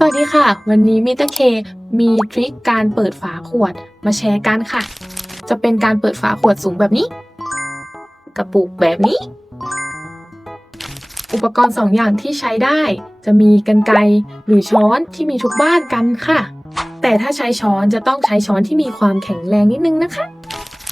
สวัสดีค่ะ วันนี้มิเตอร์เคมีทริคการเปิดฝาขวดมาแชร์กันค่ะ จะเป็นการเปิดฝาขวดสูงแบบนี้ กระปุกแบบนี้ อุปกรณ์สองอย่างที่ใช้ได้ จะมีกันไกรหรือช้อนที่มีทุกบ้านกันค่ะ แต่ถ้าใช้ช้อนจะต้องใช้ช้อนที่มีความแข็งแรงนิดนึงนะคะ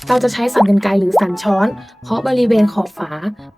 เราจะใช้สันกันไกรหรือสันช้อน เพราะบริเวณขอบฝา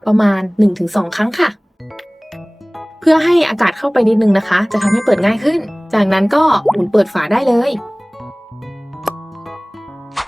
ประมาณ 1-2 ครั้งค่ะ พื่อให้อากาศเข้าไปนิดนึงนะคะ จะทำให้เปิดง่ายขึ้น จากนั้นก็หมุนเปิดฝาได้เลย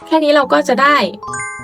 แค่นี้เราก็จะได้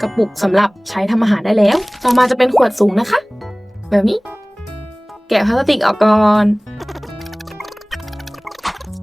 กระปุกสำหรับใช้ทำอาหารได้แล้ว ต่อมาจะเป็นขวดสูงนะคะ แบบนี้ แกะพลาสติกออกก่อน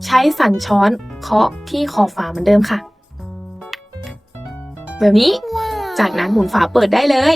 ใช้สันช้อนเคาะที่ขอบฝาเหมือนเดิมค่ะ แบบนี้ จากนั้นหมุนฝาเปิดได้เลย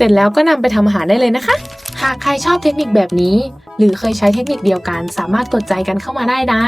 เสร็จแล้วก็นำไปทำอาหารได้เลยนะคะ หากใครชอบเทคนิคแบบนี้ หรือเคยใช้เทคนิคเดียวกัน สามารถกดใจกันเข้ามาได้นะ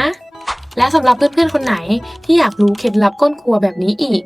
และสำหรับเพื่อนๆคนไหนที่อยากรู้เคล็ดลับก้นครัวแบบนี้อีก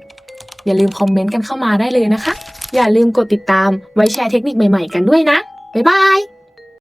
อย่าลืมคอมเมนต์กันเข้ามาได้เลยนะคะ อย่าลืมกดติดตามไว้แชร์เทคนิคใหม่ๆกันด้วยนะบ๊ายบาย